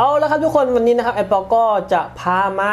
เอาแล้วครับทุกคนวันนี้นะครับแอปเปิลก็จะพามา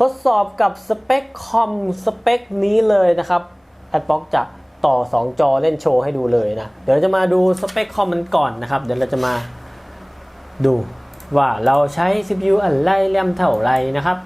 ทดสอบกับสเปคคอมสเปคนี้เลยนะครับแอปเปิลจะต่อ 2 จอเล่นโชว์ให้ดูเลยนะ เดี๋ยวจะมาดูสเปคคอมมันก่อนนะครับ เดี๋ยวเราจะมาดูว่าเราใช้ CPU อะไรแรมเท่าไรนะครับ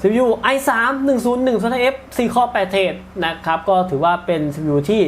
CPU i3 101 f 4 core 8 thread นะครับ ก็ถือว่าเป็น CPU ที่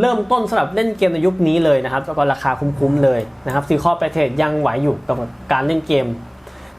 เริ่มต้นสำหรับเล่นเกมในยุคนี้เลยนะครับแล้วก็ราคาคุ้มๆเลยนะครับ4 core 8 thread ยังไหวอยู่กับการเล่นเกม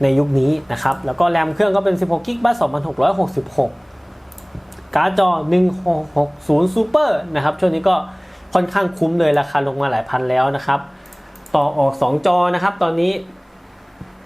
ในยุคนี้นะครับ แล้วก็แรมเครื่องก็เป็น 16 GB 2666 การ์ดจอ 1660 Super นะครับ ช่วงนี้ก็ค่อนข้างคุ้มเลยราคาลงมาหลายพันแล้วนะครับ ต่อออก 2 จอนะครับ ตอนนี้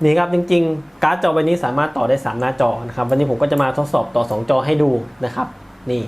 นี่ครับจริงๆ การ์ดจอใบนี้สามารถต่อได้ 3 หน้าจอนะครับ วันนี้ผมก็จะมาทดสอบต่อ 2 จอให้ดูนะครับ นี่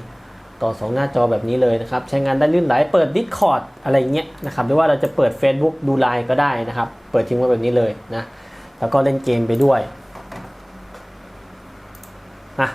ต่อ 2 หน้าจอแบบนี้เลยนะครับ ใช้งานได้ลื่นไหลเปิด Discord อะไรเงี้ยนะครับหรือว่าเราจะเปิด Facebook ดูไลน์ก็ได้นะครับ เปิดทิ้งไว้แบบนี้เลยนะแล้วก็เล่นเกมไปด้วยอะ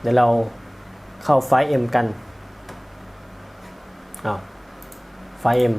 เดี๋ยวเราเข้าไฟล์ M กันอ้าวไฟล์ M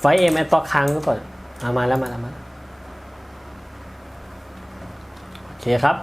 ไฟเอ็มแอดต่อครั้งก็เปิดอามาแล้วมาแล้วมาโอเคครับ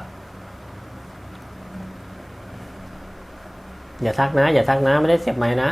อย่าทักนะ อย่าทักนะไม่ได้เสียบไม้นะ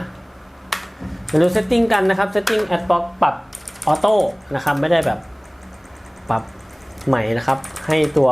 มาดูเซตติ้งกันนะครับเซตติ้งแอดบ็อกปรับออโต้นะครับไม่ได้แบบปรับใหม่นะครับ ให้ตัว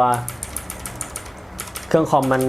เครื่องคอมมัน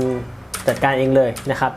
จัดการเองเลยนะครับ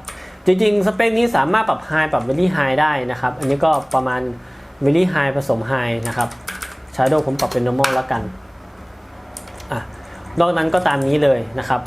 จริงๆ สเปคนี้สามารถปรับ High ปรับ Very High ได้นะครับ อันนี้ก็ประมาณ Very High ผสม High นะครับ Shadow ผมปรับเป็น Normal แล้วกันอะนอกนั้นก็ตามนี้เลยนะครับ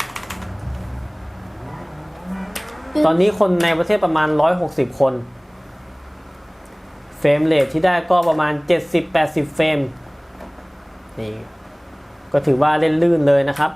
ตอนนี้คนในประเทศประมาณ 160 คน เฟรมเรทที่ได้ก็ประมาณ 70-80 เฟรม นี่ ก็ถือว่าเล่นลื่นเลยนะครับ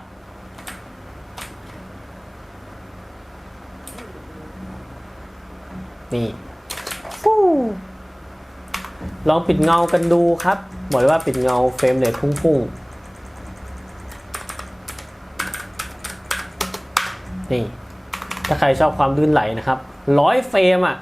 นี่ฟูลองปิดเงากันดูครับ บอกเลยว่าปิดเงาเฟรมเรทพุ่งๆ นี่ ถ้าใครชอบความลื่นไหลนะครับร้อยเฟรมอะ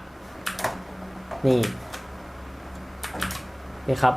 นี่ นี่ครับ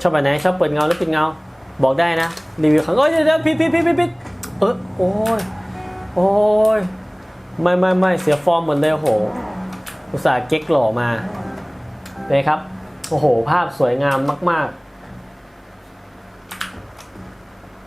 ชอบแบบไหนชอบเปิดเงาหรือปิดเงา บอกได้นะ รีวิวครั้งโอ้ยเดี๋ยวเดี๋ยวผิดผิดผิดผิดผิดเออโอ้ย โอ้ย ไม่ไม่ไม่เสียฟอร์มหมดเลยโอ้โห อุตส่าห์เก๊กหล่อมาเลยครับ โอ้โห ภาพสวยงามมาก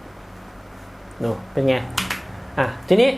ๆ ดู เป็นไง อะ ทีนี้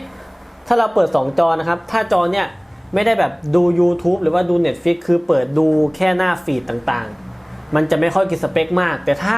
ถ้าเราเปิด 2 จอนะครับ ถ้าจอเนี่ยไม่ได้แบบดู YouTube หรือว่าดู Netflix คือเปิดดูแค่หน้าฟีดต่างๆ มันจะไม่ค่อยกินสเปคมาก แต่ถ้า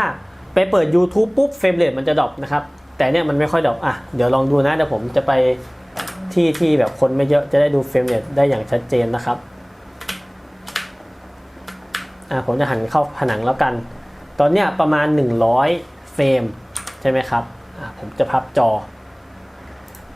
ไปเปิด YouTube ปุ๊บเฟรมเรทมันจะดรอปนะครับ แต่เนี่ยมันไม่ค่อยดรอปอะเดี๋ยวลองดูนะเดี๋ยวผมจะไปที่ที่แบบคนไม่เยอะจะได้ดูเฟรมเรทได้อย่างชัดเจนนะครับอะผมจะหันเข้าผนังแล้วกัน ตอนเนี้ยประมาณ 100 เฟรมใช่ไหมครับอะผมจะพับจอ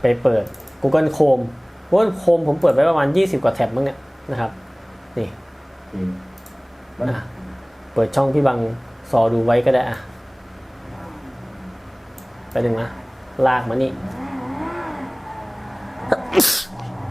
ไปเปิด Google Chrome Google Chrome ผมเปิดไว้ประมาณ 20 กว่าแท็บมั้งเนี่ยนะครับ นี่อืมมันอะเปิดช่องพี่บังซอดูไว้ก็ได้อะไปหนึ่งนะ ลากมานี่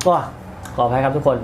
ก็ขออภัยครับทุกคน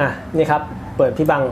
อะ นี่ครับ เปิดพี่บัง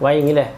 ไว้อย่างนี้เลย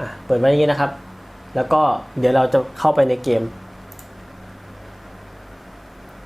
อะ เปิดไว้อย่างนี้นะครับ แล้วก็เดี๋ยวเราจะเข้าไปในเกม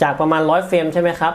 จากประมาณ 100 เฟรมใช่ไหมครับ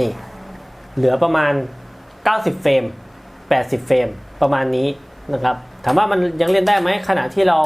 นี่ เหลือประมาณ 90 เฟรม 80 เฟรม ประมาณนี้นะครับ ถามว่ามันยังเล่นได้ไหมขณะที่เรา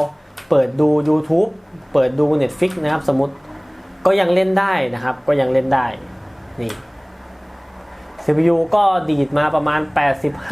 เปิดดู YouTube เปิดดู Netflix นะครับ สมมติก็ยังเล่นได้นะครับ ก็ยังเล่นได้ นี่ CPU ก็ดีดมาประมาณ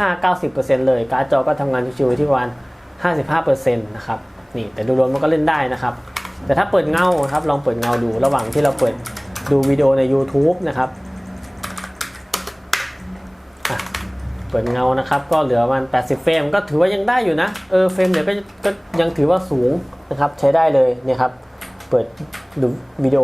85-90%เลย การ์ดจอก็ทำงานชิวๆที่ประมาณ55%นะครับ นี่ แต่ดูรวมมันก็เล่นได้นะครับ แต่ถ้าเปิดเงาครับ ลองเปิดเงาดูระหว่างที่เราเปิด ดูวิดีโอใน YouTube นะครับเปิดเงานะครับ ก็เหลือมาณ80 เฟรมก็ถือว่ายังได้อยู่นะ เออเฟรมเดี๋ยวก็ก็ยังถือว่าสูงนะครับ ใช้ได้เลยเนี่ยครับ เปิดดูวิดีโอ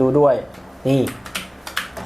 ดูด้วย นี่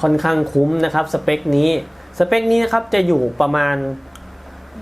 ค่อนข้างคุ้มนะครับ สเปคนี้ สเปคนี้นะครับจะอยู่ประมาณ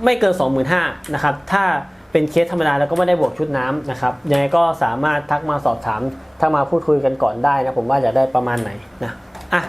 ไม่เกิน 25,000นะครับ ถ้า เป็นเคสธรรมดาแล้วก็ไม่ได้บวกชุดน้ำนะครับยังไงก็สามารถทักมาสอบถามถ้ามาพูดคุยกันก่อนได้นะผมว่าจะได้ประมาณไหนนะอะ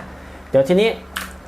เดี๋ยวทีนี้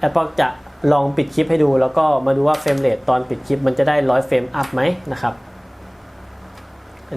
Apple จะลองปิดคลิปให้ดู แล้วก็มาดูว่าเฟรมเรทตอนปิดคลิปมันจะได้100เฟรมอัพไหมนะครับ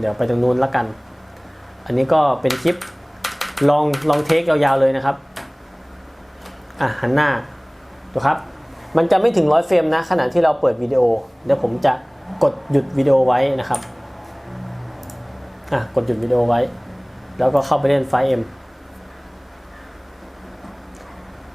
เดี๋ยวไปตรงนู้นละกัน อันนี้ก็เป็นคลิปลองลองเทคยาวๆเลยนะครับอะหันหน้าดูครับ มันจะไม่ถึงร้อยเฟรมนะขณะที่เราเปิดวิดีโอเดี๋ยวผมจะ กดหยุดวิดีโอไว้นะครับอะกดหยุดวิดีโอไว้ แล้วก็เข้าไปเล่นไฟล์ M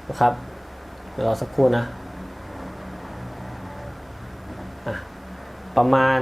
นะครับเดี๋ยวรอสักครู่นะอะประมาณ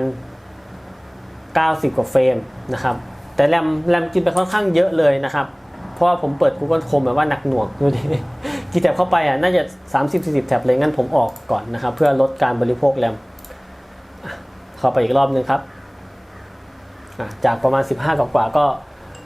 90 กว่าเฟรมนะครับ แต่แรมแรมกินไปค่อนข้างเยอะเลยนะครับ เพราะว่าผมเปิด Google Chrome แบบว่าหนักหน่วงดูดิกี่แท็บเข้าไปอะน่าจะ 30-40 แท็บเลยงั้นผมออกก่อนนะครับ เพื่อลดการบริโภคแรม เข้าไปอีกรอบหนึ่งครับ จากประมาณ 15กว่าๆก็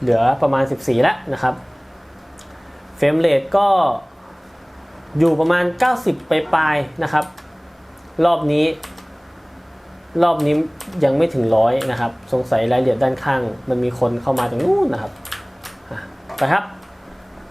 เหลือประมาณ 14 แล้วนะครับเฟรมเรทก็อยู่ประมาณ 90 ไปปลายนะครับ รอบนี้ รอบนี้ยังไม่ถึงร้อยนะครับ สงสัยรายละเอียดด้านข้าง มันมีคนเข้ามาตรงนู้นนะครับไปครับ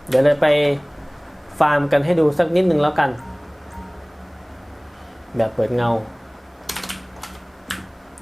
เดี๋ยวเลยไปฟาร์มกันให้ดูสักนิดนึงแล้วกัน แบบเปิดเงา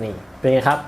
นี่เป็นไงครับ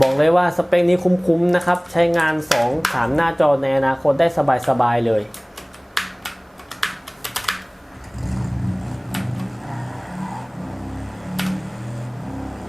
บอกเลยว่าสเปคนี้คุ้มๆนะครับ ใช้งาน 2 3 หน้าจอในอนาคตได้สบายๆเลย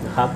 นะครับ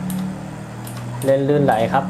เล่นลื่นไหลครับ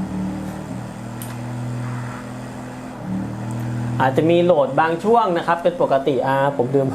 อาจจะมีโหลดบางช่วงนะครับ เป็นปกติอ่าผมลืม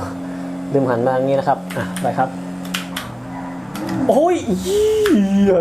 ลืมหันมาอย่างนี้นะครับอะไปครับ โอ้ย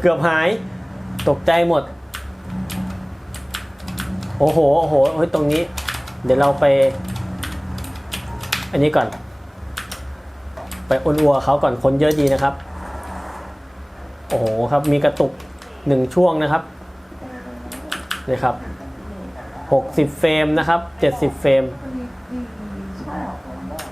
เกือบหาย ตกใจหมด โอ้โห โอ้โหเฮ้ยตรงนี้ เดี๋ยวเราไป อันนี้ก่อน ไปอ้นอัวเขาก่อนคนเยอะดีนะครับ โอ้โหครับมีกระตุกหนึ่งช่วงนะครับนี่ครับหกสิบเฟรมนะครับเจ็ดสิบเฟรม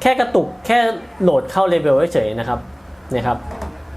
แค่กระตุกแค่โหลดเข้าเลเวลเฉยๆนะครับเนี่ยครับ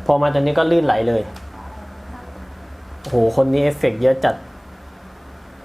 พอมาตอนนี้ก็ลื่นไหลเลย โอ้โห คนนี้เอฟเฟกต์เยอะจัด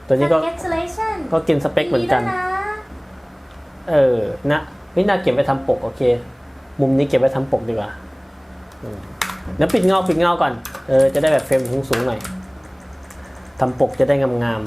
ตัวนี้ก็ Congratulations ก็กินสเปคเหมือนกัน ดีแล้วะเออ นะไม่น่าเก็บไปทำปก โอเค มุมนี้เก็บไปทำปกดีกว่าอืมเดี๋ยวปิดเงาปิดเงาก่อน เออ จะได้แบบเฟรมสูงๆหน่อยทำปกจะได้งาม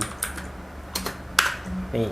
ๆ นี่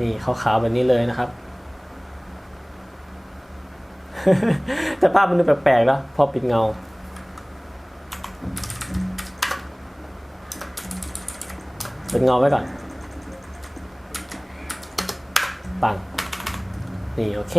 นี่ขาวๆแบบนี้เลยนะครับ แต่ภาพมันดูแปลกๆแล้วพอปิดเงา ปิดเงาไว้ก่อน ปัง นี่โอเค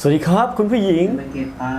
สวัสดีครับคุณผู้หญิงไปเก็บปลา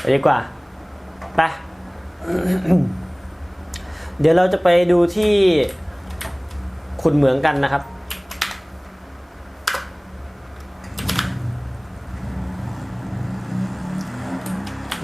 ไปดีกว่า ไป เดี๋ยวเราจะไปดูที่ขุนเหมืองกันนะครับ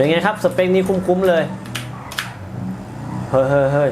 เป็นไงครับ สเปคนี้คุ้มๆเลย เฮ้ยเฮ้ยเฮ้ย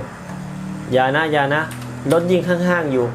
อย่านะอย่านะ รถยิงข้างๆอยู่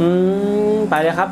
อืม ไปเลยครับ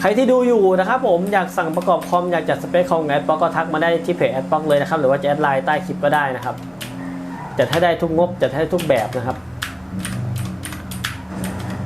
ใครที่ดูอยู่นะครับผมอยากสั่งประกอบคอมอยากจัดสเปคคอมแอดบ็อกก็ทักมาได้ที่เพจแอดบ็อกเลยนะครับ หรือว่าจะแอดไลน์ใต้คลิปก็ได้นะครับ จัดให้ได้ทุกงบ จัดให้ทุกแบบนะครับ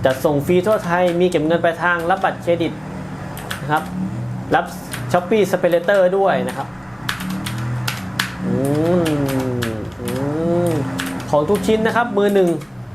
จัดส่งฟรีทั่วไทย มีเก็บเงินปลายทาง รับบัตรเครดิตนะครับ รับ ช้อปปี้สเปเลเตอร์ด้วยนะครับออของทุกชิ้นนะครับ มือหนึ่ง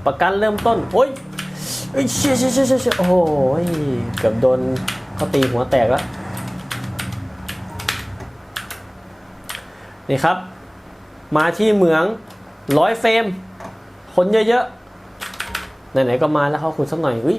ประกันเริ่มต้นโอ้ยเอ้ยเชี่ยเชี่ยเชี่ยเชี่ยโอ้โหเกือบโดนเขาตีหัวแตกแล้ว นี่ครับ มาที่เหมืองร้อยเฟรมคนเยอะๆ ไหนๆก็มาแล้วเขาคุณสักหน่อยวิ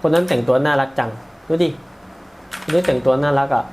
คนนั้นแต่งตัวน่ารักจัง ดูดิ คนนี้แต่งตัวน่ารักอะ่ะ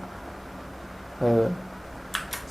เออ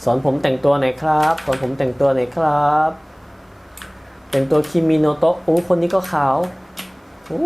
สอนผมแต่งตัวหน่อยครับ สอนผมแต่งตัวหน่อยครับ แต่งตัวคิมิโนโตะ โอ้ คนนี้ก็ขาวโอ้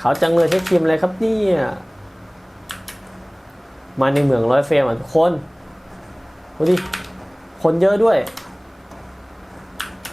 ขาวจังเลยใช้ครีมอะไรครับเนี่ย มาในเหมืองร้อยเฟรมอะทุกคนดูดิ คนเยอะด้วย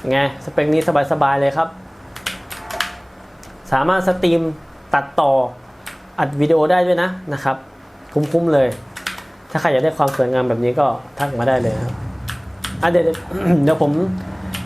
ไง สเปคนี้สบายๆเลยครับ สามารถสตรีมตัดต่อ อัดวิดีโอได้ด้วยนะนะครับ คุ้มๆเลย ถ้าใครอยากได้ความสวยงามแบบนี้ก็ทักมาได้เลยครับอะเดี๋ยวเดี๋ยวผม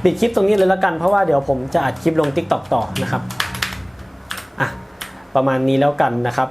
ปิดคลิปตรงนี้เลยแล้วกันเพราะว่าเดี๋ยวผมจะอัดคลิปลง t ิ k t o k ต่อนะครับอะประมาณนี้แล้วกันนะครับ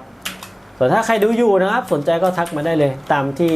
ส่วนถ้าใครดูอยู่นะครับ สนใจก็ทักมาได้เลย ตามที่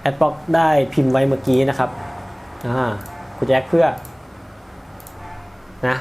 แอดบ็อกได้พิมพ์ไว้เมื่อกี้นะครับอ่าคุณแจ็คเพื่อนะ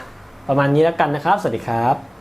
ประมาณนี้แล้วกันนะครับ สวัสดีครับ